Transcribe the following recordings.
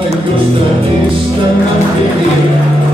Αγιος Θεός, τα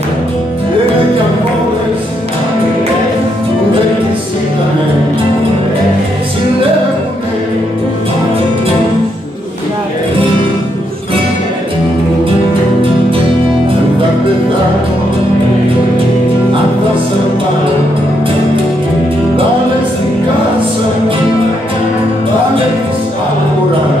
χώρα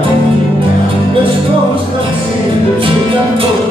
μες πως ταξίδεψε κι αυτός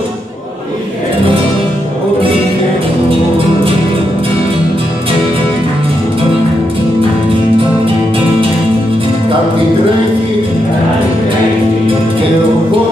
ο τυχερός Κάτι τρέχει και ο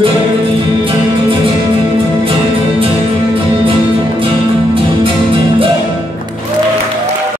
wonder